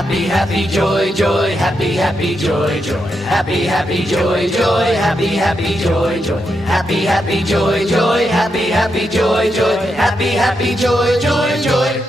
Happy, happy, joy, joy, happy, happy, joy, joy. Happy, happy, joy, joy, happy, happy, joy, joy. Happy, happy, joy, joy, happy, happy, joy, joy. Happy, happy, joy, joy, joy.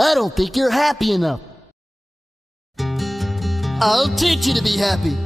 I don't think you're happy enough. I'll teach you to be happy.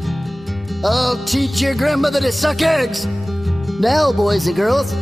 I'll teach your grandmother to suck eggs. Now, boys and girls,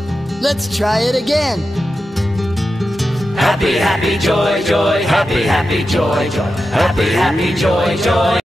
let's try it again. Happy, happy, joy, joy, happy, happy, joy, joy. Happy, happy, joy, joy.